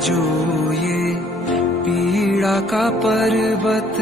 जो ये पीड़ा का पर्वत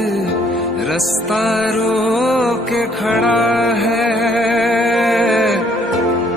रास्ता के खड़ा है।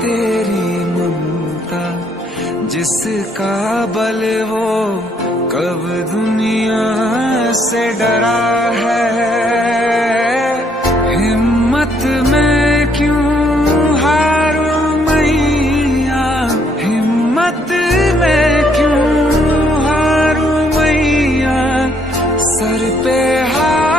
तेरी ममता जिसका बल वो कब दुनिया से डरा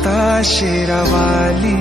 माता शेरा वाली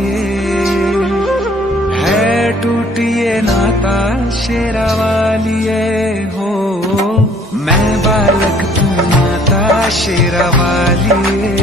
है टूटिए नाता शेरा वालिए हो। मैं बालक, तू माता शेरा वालिए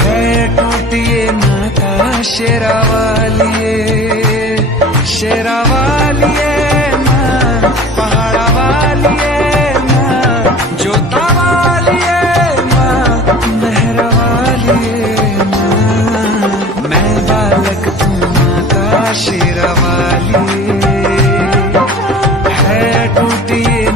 है टूटिए नाता शेरा वालिए शेरा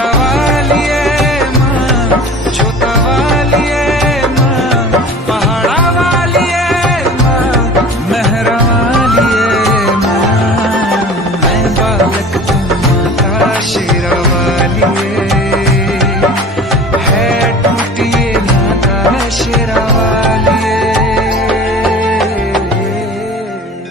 शेरा वालिए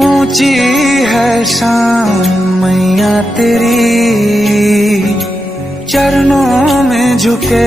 ऊँची है शान मैया तेरी। चरणों में झुके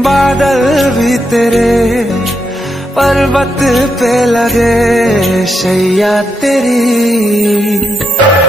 बादल भी तेरे, पर्वत पे लगे शैया तेरी।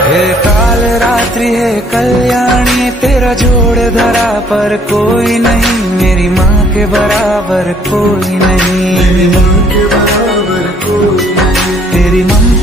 हे काल रात्रि है कल्याणी, तेरा जोड़ धरा पर कोई नहीं, मेरी माँ के बराबर कोई नहीं। तेरी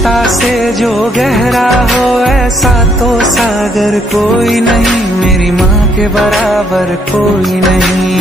ममता से जो गहरा हो, ऐसा तो सागर कोई नहीं। मेरी माँ के बराबर कोई नहीं।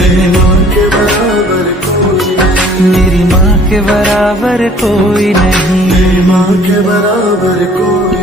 मेरी माँ के बराबर कोई नहीं। मेरी माँ के बराबर कोई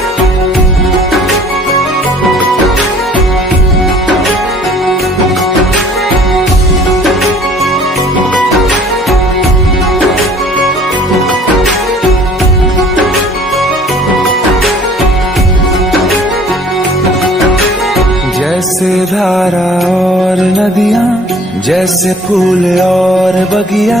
जैसे फूल और बगिया,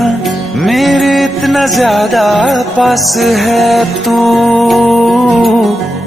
मेरे इतना ज़्यादा पास है तू।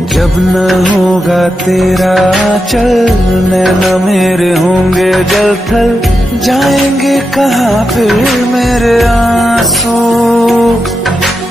जब न होगा तेरा चल न मेरे होंगे जल थल। जाएँगे कहाँ फिर मेरे आँसू?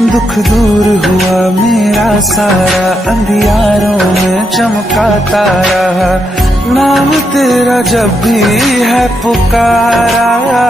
दुख दूर हुआ मेरा सारा, अंधियारों में चमका तारा। नाम तेरा जब भी है पुकारा।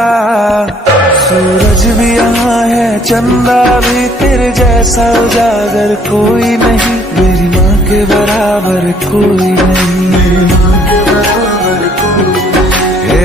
सूरज भी यहाँ है, चंदा भी तेरे जैसा उजागर कोई नहीं। मेरी माँ के बराबर कोई नहीं। मेरी माँ के बराबर कोई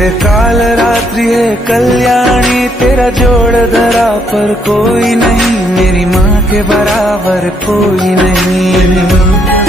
काल रात्रि है, कल्याणी, तेरा जोड़ धरा पर कोई नहीं, मेरी माँ के बराबर कोई नहीं। मेरी माँ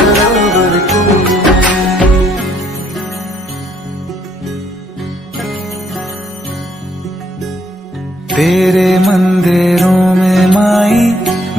तेरे मंदिरों में माई,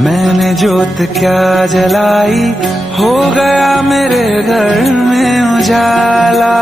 मैंने जोत क्या जलाई, हो गया मेरे घर में उजाला।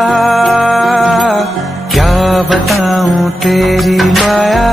क्या बताऊँ तेरी माया,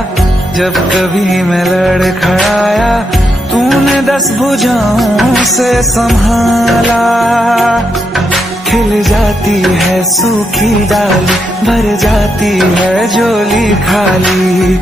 जब कभी मैं लड़ खड़ाया, तूने दस भुजाओं से संभाला। खिल जाती है सूखी डाली भर जाती है झोली खाली।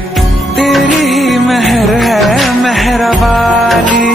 तेरी ही मेहर है मेहरा वाली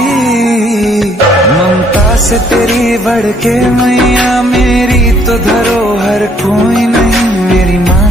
ममता से तेरी बढ़ के मैया, मेरी तो धरोहर कोई नहीं, मेरी माँ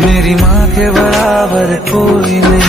मेरी माँ के बराबर कोई नहीं।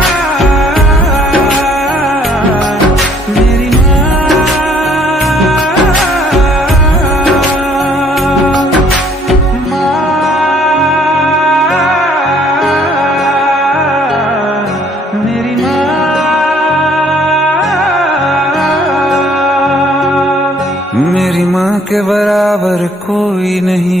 कोई नहीं।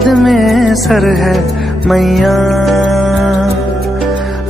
गोद में सर है मैया।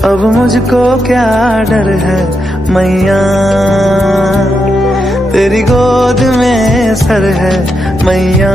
अब मुझको क्या डर है मैया? तेरी गोद में सर है मैया।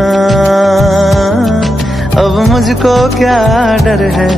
अब मुझको क्या डर है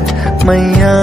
मैया?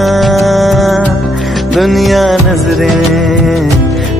दुनिया नज़रें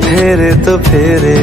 फेरे तो फेरे।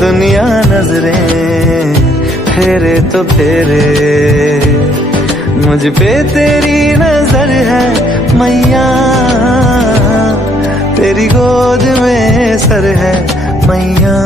दुनिया नज़रें फेरे तो फेरे। मुझ पे तेरी नज़र है मैया। तेरी गोद में सर है मैया।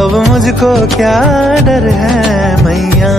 अब मुझको क्या डर है मैया।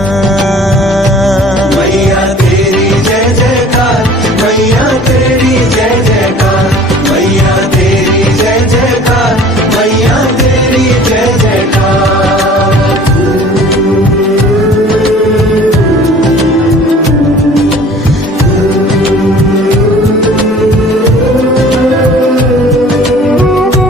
मैया तेरी जय जयकार, मैया तेरी जय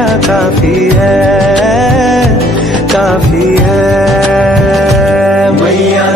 जयकारा काफ़ी है काफ़ी है। मैया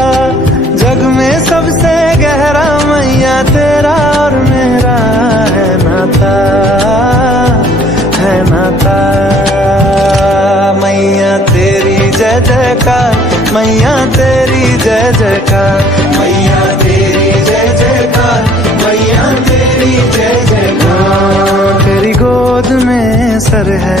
मैया तेरी जय जयकार। मैया तेरी जय जयकार। मैया तेरी जय जयकार। तेरी गोद में सर है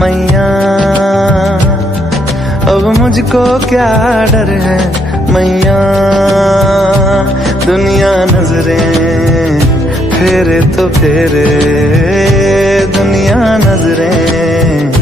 मैया। अब मुझको क्या डर है मैया। दुनिया नज़रें फेरे तो फेरे। दुनिया नज़रें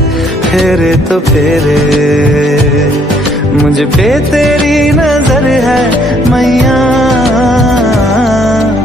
फेरे तो फेरे। मुझ पे तेरी नज़र है, मैया।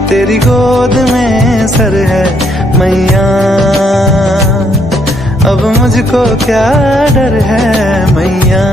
तेरी गोद में सर है, मैया। अब मुझको क्या डर है, मैया।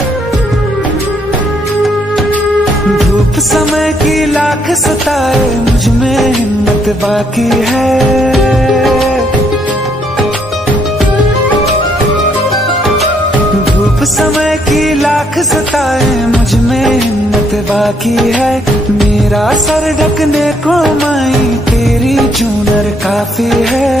बाकी है। मेरा सर ढकने को माई, तेरी चूनर काफ़ी है।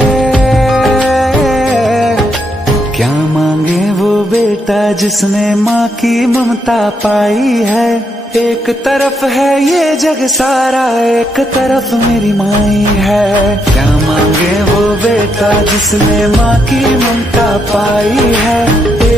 क्या मांगे वो बेटा जिसने माँ की ममता पाई है? एक तरफ़ है ये जग सारा, एक तरफ़ मेरी माई है। क्या मांगे वो बेटा जिसने माँ की ममता पाई है?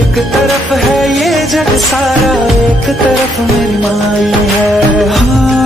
एक तरफ़ है ये जग सारा एक तरफ़ मेरी माई है हो।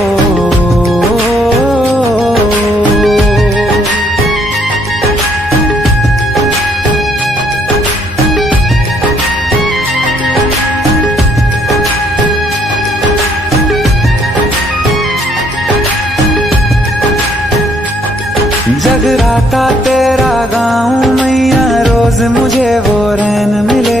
जगराता तेरा गाँव मैया, रोज मुझे वो रैन मिले।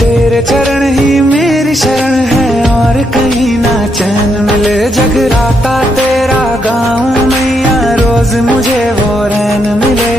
तेरे चरण ही मेरी शरण है, और कहीं ना चैन मिले। जगराता तेरा गाँव मैया, रोज मुझे वो रैन मिले।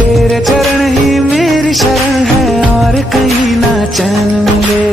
तेरे चरण ही मेरी शरण है, और कहीं ना चैन मिले।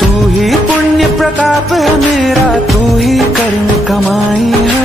तू ही पुण्य प्रताप है मेरा, तू ही कर्म कमाई है।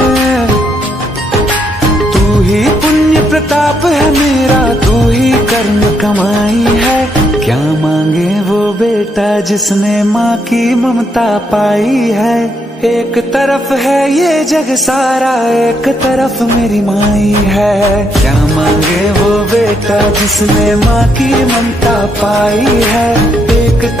बेटा जिसने माँ की ममता पाई है। एक तरफ़ है ये जग सारा, एक तरफ़ मेरी माई है। क्या मांगे वो बेटा जिसने माँ की ममता पाई है? एक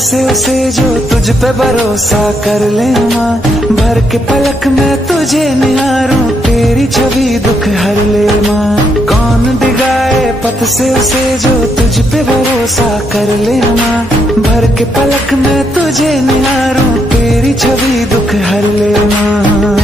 से उसे जो तुझ पे भरोसा कर ले माँ। भर के पलक में तुझे निहारूं, तेरी छवि दुख हर ले माँ। कौन दिगाए पत से उसे जो तुझ पे भरोसा कर ले माँ। भर के पलक में तुझे निहारूं, तेरी छवि दुख हर ले माँ।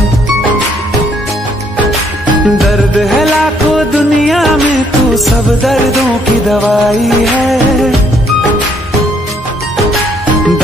दर्द है लाखों दुनिया में, तू सब दर्दों की दवाई है।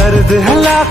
दर्द है लाख